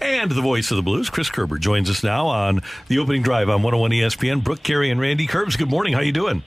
And the voice of the blues, Chris Kerber, joins us now on the opening drive on 101 ESPN. Brooke Carey and Randy Kerbs. Good morning. How you doing?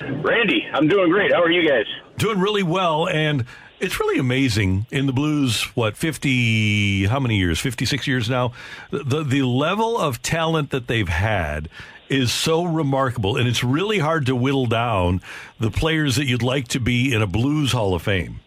Randy, I'm doing great. How are you guys? Doing really well. And it's really amazing in the blues. What fifty? How many years? Fifty six years now. The the level of talent that they've had is so remarkable, and it's really hard to whittle down the players that you'd like to be in a blues Hall of Fame.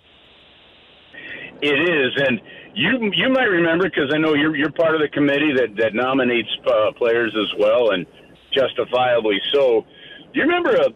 It is, and you you might remember because I know you're you're part of the committee that that nominates uh, players as well, and justifiably so. Do you remember a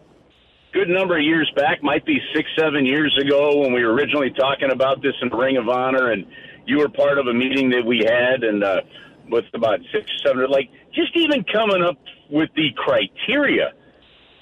good number of years back, might be six seven years ago, when we were originally talking about this in the Ring of Honor, and you were part of a meeting that we had, and uh, with about six seven, like just even coming up with the criteria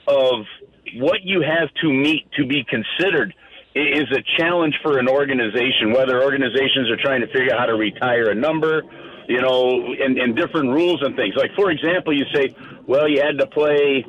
of what you have to meet to be considered is a challenge for an organization, whether organizations are trying to figure out how to retire a number, you know, and, and different rules and things. Like, for example, you say, well, you had to play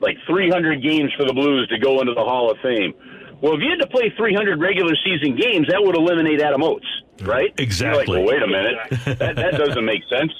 like 300 games for the Blues to go into the Hall of Fame. Well, if you had to play 300 regular season games, that would eliminate Adam Oates, right? Exactly. You're like, well, wait a minute, that, that doesn't make sense.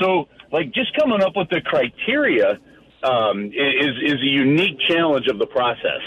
So, like, just coming up with the criteria um, is is a unique challenge of the process.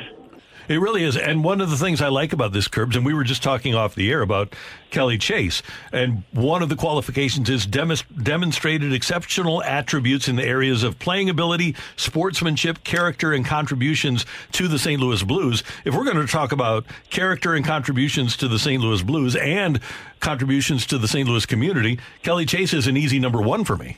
It really is. And one of the things I like about this, Kerbs, and we were just talking off the air about Kelly Chase, and one of the qualifications is demonstrated exceptional attributes in the areas of playing ability, sportsmanship, character, and contributions to the St. Louis Blues. If we're going to talk about character and contributions to the St. Louis Blues and contributions to the St. Louis community, Kelly Chase is an easy number one for me.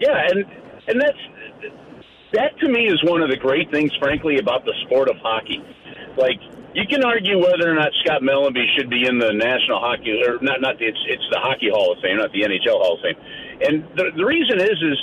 Yeah, and and that's that to me is one of the great things, frankly, about the sport of hockey. Like you can argue whether or not Scott Mellanby should be in the National Hockey or not. Not the, it's it's the Hockey Hall of Fame, not the NHL Hall of Fame. And the the reason is is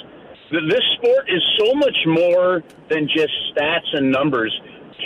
that this sport is so much more than just stats and numbers.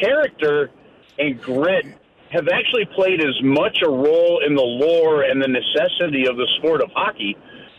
Character and grit have actually played as much a role in the lore and the necessity of the sport of hockey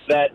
that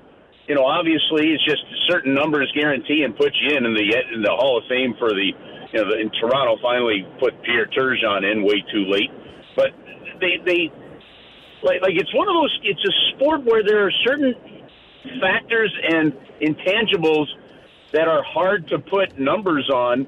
you know, obviously it's just certain numbers guarantee and put you in in the in the Hall of Fame for the you know the, in Toronto finally put Pierre Turgeon in way too late, but they they like like it's one of those it's a sport where there are certain factors and intangibles that are hard to put numbers on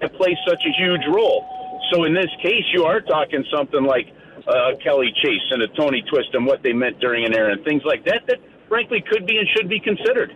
that play such a huge role. So in this case, you are talking something like uh, Kelly Chase and a Tony Twist and what they meant during an era and things like that that frankly could be and should be considered.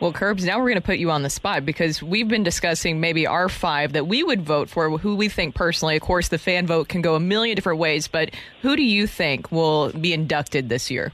Well, Kerbs, now we're going to put you on the spot because we've been discussing maybe our five that we would vote for, who we think personally. Of course, the fan vote can go a million different ways, but who do you think will be inducted this year?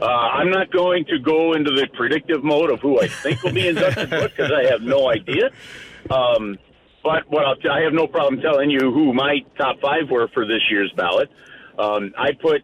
Uh, I'm not going to go into the predictive mode of who I think will be inducted because I have no idea. Um, but what I'll t- I have no problem telling you who my top five were for this year's ballot. Um, I put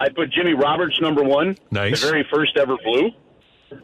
I put Jimmy Roberts number one, nice. the very first ever blue.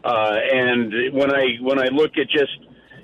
Uh, and when I when I look at just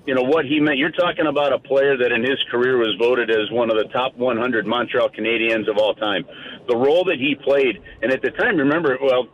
you know what he meant, you're talking about a player that in his career was voted as one of the top 100 Montreal Canadiens of all time. The role that he played, and at the time, remember, well,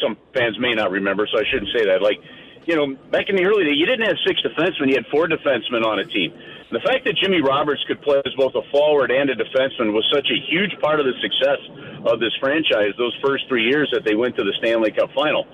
some fans may not remember, so I shouldn't say that. Like, you know, back in the early days, you didn't have six defensemen; you had four defensemen on a team. The fact that Jimmy Roberts could play as both a forward and a defenseman was such a huge part of the success of this franchise those first three years that they went to the Stanley Cup final.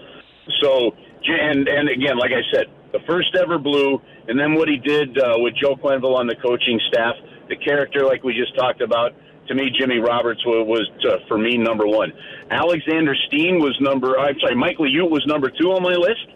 So, and and again, like I said, the first ever blue, and then what he did uh, with Joe Quenneville on the coaching staff, the character, like we just talked about. To me, Jimmy Roberts was, was uh, for me number one. Alexander Steen was number. I'm sorry, Mike Liut was number two on my list.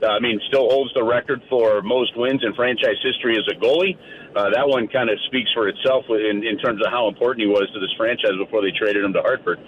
Uh, I mean, still holds the record for most wins in franchise history as a goalie. Uh, that one kind of speaks for itself in, in terms of how important he was to this franchise before they traded him to Hartford.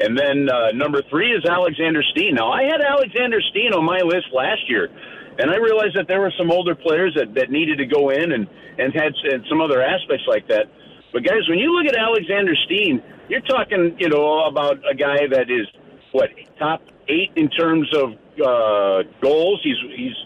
And then uh, number three is Alexander Steen. Now, I had Alexander Steen on my list last year, and I realized that there were some older players that, that needed to go in and, and had and some other aspects like that. But, guys, when you look at Alexander Steen, you're talking, you know, about a guy that is, what, top eight in terms of uh, goals. He's, he's,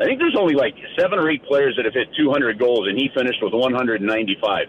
I think there's only like seven or eight players that have hit 200 goals, and he finished with 195.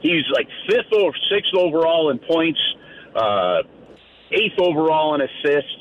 He's like fifth or sixth overall in points. Uh, eighth overall in assists,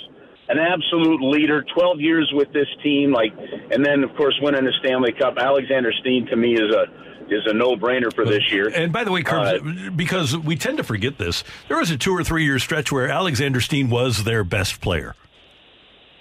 an absolute leader, 12 years with this team, like, and then of course winning the Stanley Cup. Alexander Steen to me is a is a no-brainer for this year. And by the way, Kerbs, uh, because we tend to forget this, there was a two or three year stretch where Alexander Steen was their best player.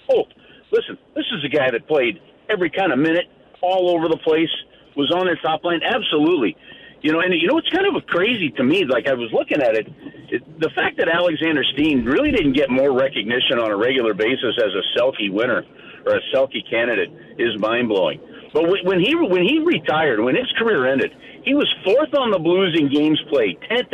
Oh, listen, this is a guy that played every kind of minute, all over the place, was on their top line. Absolutely. You know, and you know what's kind of crazy to me? Like I was looking at it, it, the fact that Alexander Steen really didn't get more recognition on a regular basis as a Selke winner or a Selke candidate is mind blowing. But when he when he retired, when his career ended, he was fourth on the Blues in games played, tenth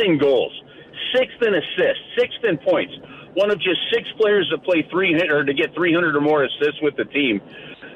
in goals, sixth in assists, sixth in points. One of just six players to play three or to get 300 or more assists with the team.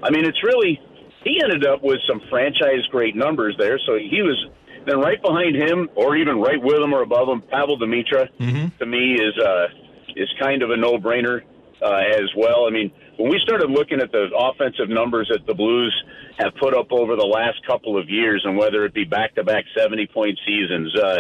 I mean, it's really he ended up with some franchise great numbers there. So he was then right behind him, or even right with him or above him, Pavel Demitra, mm-hmm. to me is uh, is kind of a no brainer uh, as well. I mean, when we started looking at the offensive numbers that the Blues have put up over the last couple of years, and whether it be back to back seventy point seasons, uh,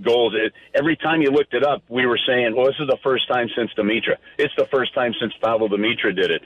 goals, it, every time you looked it up, we were saying, well, this is the first time since Demitra. It's the first time since Pavel Demitra did it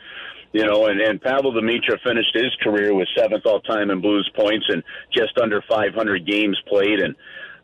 you know, and, and Pavel Demitra finished his career with seventh all time in Blues points and just under 500 games played. And,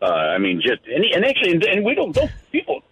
uh, I mean, just, and, and actually, and we don't, don't people,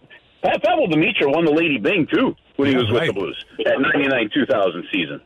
Pavel Demitra won the Lady Byng too when he was right. with the Blues that 99 2000 season.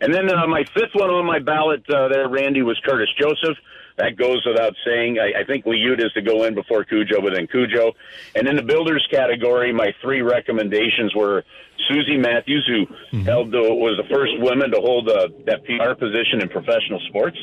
And then uh, my fifth one on my ballot uh, there, Randy, was Curtis Joseph. That goes without saying. I, I think Liut is to go in before Cujo, but then Cujo. And in the builders category, my three recommendations were Susie Mathieu, who mm-hmm. held the, was the first woman to hold uh, that PR position in professional sports,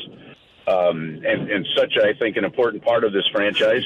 um, and, and such, I think, an important part of this franchise.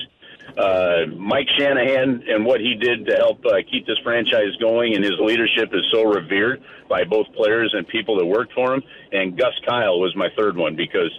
Uh, Mike Shanahan and what he did to help uh, keep this franchise going, and his leadership is so revered by both players and people that worked for him. And Gus Kyle was my third one because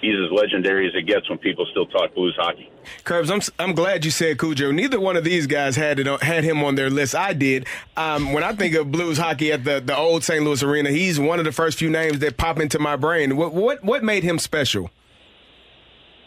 he's as legendary as it gets when people still talk blues hockey. Kerbs, I'm I'm glad you said Cujo. Neither one of these guys had it had him on their list. I did. Um, when I think of blues hockey at the, the old St. Louis Arena, he's one of the first few names that pop into my brain. What what what made him special?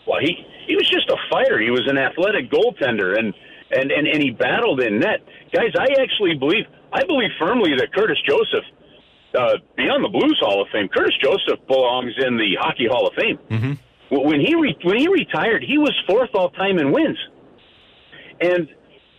Well, he he was just a fighter. He was an athletic goaltender, and and and, and he battled in net. Guys, I actually believe I believe firmly that Curtis Joseph uh, beyond the Blues Hall of Fame, Curtis Joseph belongs in the Hockey Hall of Fame. Mm-hmm. When he re- when he retired, he was fourth all time in wins, and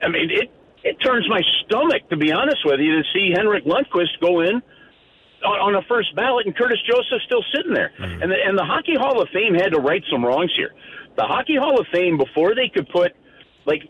I mean it. It turns my stomach, to be honest with you, to see Henrik Lundqvist go in on, on a first ballot and Curtis Joseph still sitting there. Mm-hmm. And the, and the Hockey Hall of Fame had to right some wrongs here. The Hockey Hall of Fame, before they could put like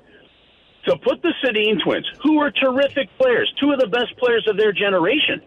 to put the Sedin twins, who were terrific players, two of the best players of their generation,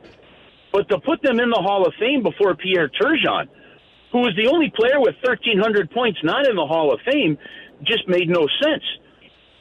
but to put them in the Hall of Fame before Pierre Turgeon, who was the only player with 1,300 points not in the Hall of Fame, just made no sense.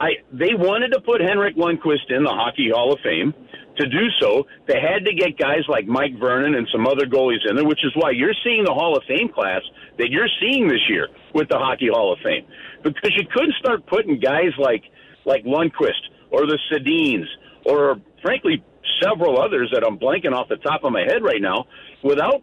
I, they wanted to put Henrik Lundqvist in the Hockey Hall of Fame. To do so, they had to get guys like Mike Vernon and some other goalies in there, which is why you're seeing the Hall of Fame class that you're seeing this year with the Hockey Hall of Fame. Because you couldn't start putting guys like like Lundqvist or the Sedins or frankly several others that I'm blanking off the top of my head right now without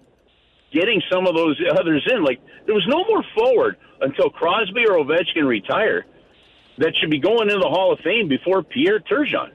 getting some of those others in. Like there was no more forward until Crosby or Ovechkin retire that should be going into the Hall of Fame before Pierre Turgeon.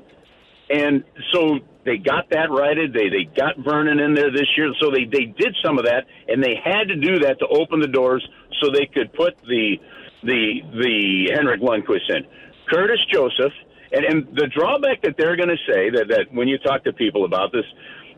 And so they got that righted. They they got Vernon in there this year, so they they did some of that, and they had to do that to open the doors so they could put the the the Henrik Lundqvist in. Curtis Joseph and, and the drawback that they're going to say that, that when you talk to people about this,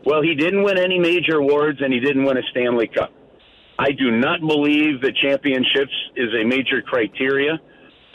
well, he didn't win any major awards and he didn't win a Stanley Cup. I do not believe that championships is a major criteria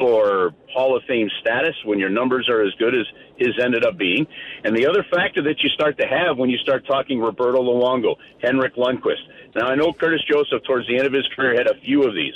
for Hall of Fame status when your numbers are as good as his ended up being. And the other factor that you start to have when you start talking Roberto Luongo, Henrik Lundqvist. Now, I know Curtis Joseph, towards the end of his career, had a few of these.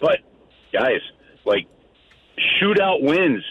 But, guys, like, shootout wins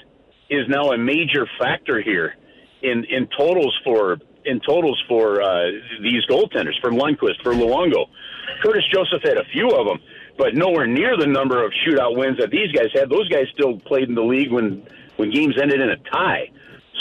is now a major factor here. in in totals for in totals for uh, these goaltenders for Lundqvist for Luongo. Curtis Joseph had a few of them, but nowhere near the number of shootout wins that these guys had. Those guys still played in the league when when games ended in a tie.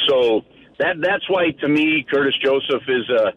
So that that's why to me Curtis Joseph is a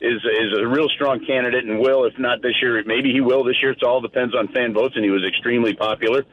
is is a real strong candidate and will if not this year maybe he will this year. It all depends on fan votes and he was extremely popular.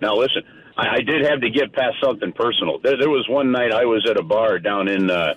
Now listen, I, I did have to get past something personal. There, there was one night I was at a bar down in uh,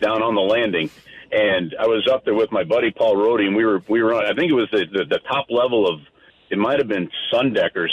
down on the landing. And I was up there with my buddy Paul Rody, and we were we were on. I think it was the, the the top level of it might have been Sundeckers,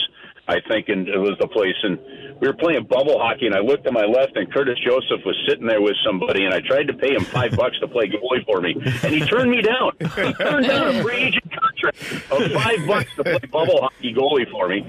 I think, and it was the place. And we were playing bubble hockey, and I looked to my left, and Curtis Joseph was sitting there with somebody, and I tried to pay him five bucks to play goalie for me, and he turned me down. He turned down a free agent contract of five bucks to play bubble hockey goalie for me.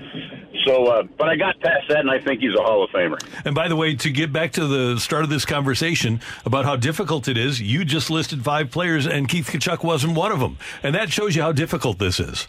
So, uh, but I got past that, and I think he's a Hall of Famer. And by the way, to get back to the start of this conversation about how difficult it is, you just listed five players, and Keith Tkachuk wasn't one of them, and that shows you how difficult this is.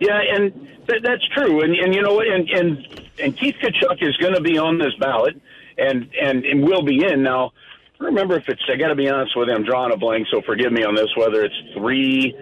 Yeah, and th- that's true. And and you know what? And and and Keith Tkachuk is going to be on this ballot, and and and will be in now. I remember if it's. I got to be honest with you. I'm drawing a blank, so forgive me on this. Whether it's three,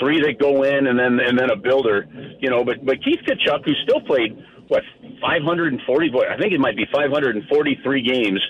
three that go in, and then and then a builder, you know. But but Keith Tkachuk, who still played what 540, I think it might be 543 games,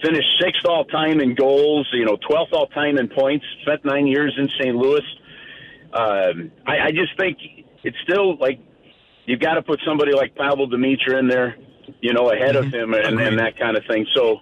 finished sixth all time in goals, you know, 12th all time in points. Spent nine years in St. Louis. Um, I, I just think it's still like you've got to put somebody like Pavel Demitra in there, you know, ahead of mm-hmm. him and, and that kind of thing. So,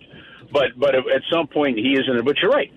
but but at some point he is in there. But you're right.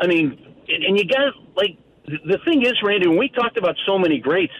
I mean, and, and you got like the thing is, Randy, when we talked about so many greats,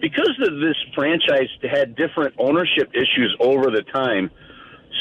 because of this franchise had different ownership issues over the time.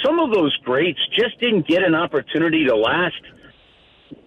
Some of those greats just didn't get an opportunity to last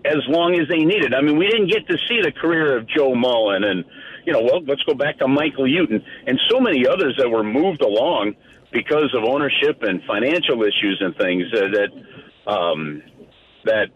as long as they needed. I mean, we didn't get to see the career of Joe Mullen and, you know, well, let's go back to Mike Liut and so many others that were moved along because of ownership and financial issues and things uh, that, um, that,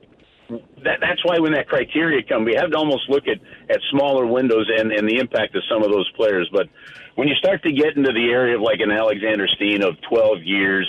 that, that's why when that criteria come, we have to almost look at, at smaller windows and, and the impact of some of those players. But when you start to get into the area of like an Alexander Steen of 12 years,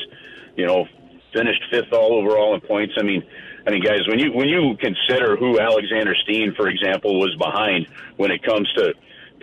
you know, finished fifth all overall in points. I mean, I mean, guys, when you when you consider who Alexander Steen, for example, was behind when it comes to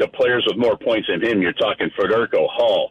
to players with more points than him, you're talking Federko, Hull,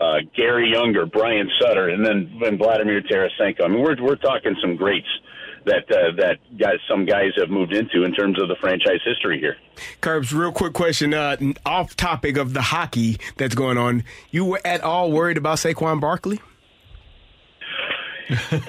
uh, Garry Unger, Brian Sutter, and then and Vladimir Tarasenko. I mean, we're we're talking some greats that uh, that guys some guys have moved into in terms of the franchise history here. Kerbs, real quick question, uh, off topic of the hockey that's going on. You were at all worried about Saquon Barkley?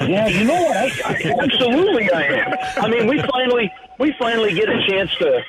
yeah, you know what? I, I, absolutely, I am. I mean, we finally we finally get a chance to,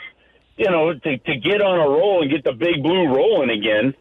you know, to to get on a roll and get the big blue rolling again.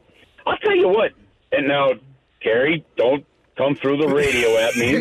I'll tell you what. And now, Carey, don't come through the radio at me.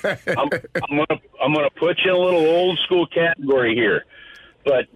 I'm, I'm gonna I'm gonna put you in a little old school category here, but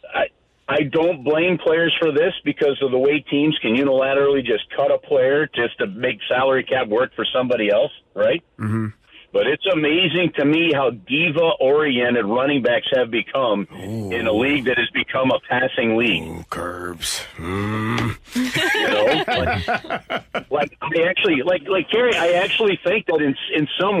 I I don't blame players for this because of the way teams can unilaterally just cut a player just to make salary cap work for somebody else, right? Mm-hmm. But it's amazing to me how diva oriented running backs have become Ooh. in a league that has become a passing league. Ooh, Kerbs. Mm. You know, like, like I actually like like Carey, I actually think that in in some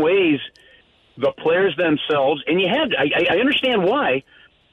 ways the players themselves and you have I, I understand why.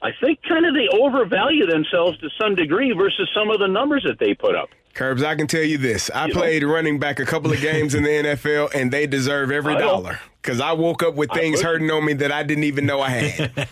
I think kind of they overvalue themselves to some degree versus some of the numbers that they put up. Kerbs, I can tell you this. I you played know? running back a couple of games in the NFL, and they deserve every dollar because I woke up with things hurting on me that I didn't even know I had.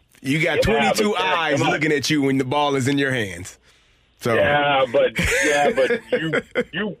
you got yeah, 22 eyes looking at you when the ball is in your hands. So yeah, but yeah, but you you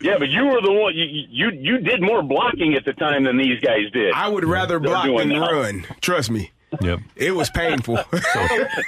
yeah, but you were the one you you you did more blocking at the time than these guys did. I would rather block than now. run. Trust me. Yep. It was painful. so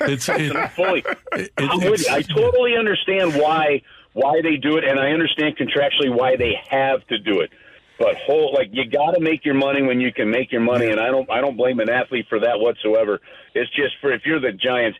it's, it, fully, it, it, I totally understand why why they do it, and I understand contractually why they have to do it. But whole like you got to make your money when you can make your money, and I don't I don't blame an athlete for that whatsoever. It's just for if you're the Giants,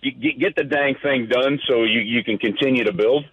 you, get the dang thing done so you you can continue to build.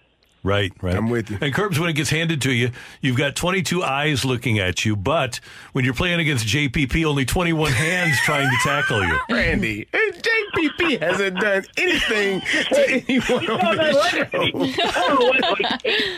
Right, right. I'm with you. And Kerbs, when it gets handed to you, you've got 22 eyes looking at you, but when you're playing against JPP, only 21 hands trying to tackle you. Randy, JPP hasn't done anything to anyone on the show.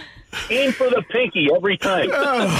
Aim for the pinky every time. Oh.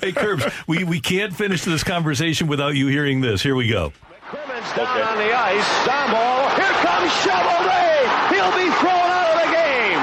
hey, Kerbs, we, we can't finish this conversation without you hearing this. Here we go. Crimmins down okay. on the ice. Down Here comes Cheveldae. He'll be thrown out of the game.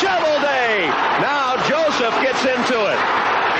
Cheveldae. Now Joseph gets into it.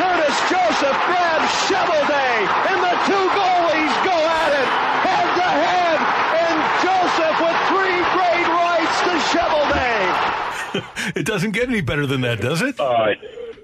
Curtis Joseph grabs Cheveldae, and the two goalies go at it head to head. And Joseph with three great rights to Cheveldae. it doesn't get any better than that, does it? Uh,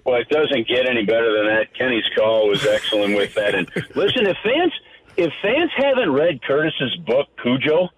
well, it doesn't get any better than that. Kenny's call was excellent with that. And listen, if fans if fans haven't read Curtis's book Cujo,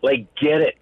like get it.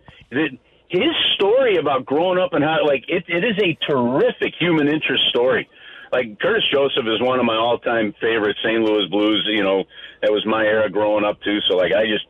His story about growing up and how like it, it is a terrific human interest story. Like Curtis Joseph is one of my all time favorite St. Louis Blues. You know, that was my era growing up too. So like I just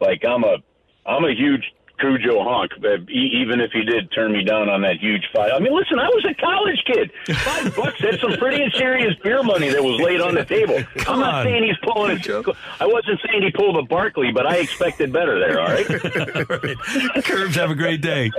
like I'm a I'm a huge Cujo honk, uh, even if he did turn me down on that huge fight. I mean, listen, I was a college kid. Five bucks, that's some pretty serious beer money that was laid on the table. Come I'm not on. saying he's pulling it. I wasn't saying he pulled a Barkley, but I expected better there, all right? all right. Kerbs, have a great day.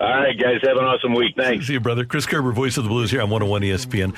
All right, guys, have an awesome week. Thanks. See you, brother. Chris Kerber, voice of the Blues here on 101 ESPN.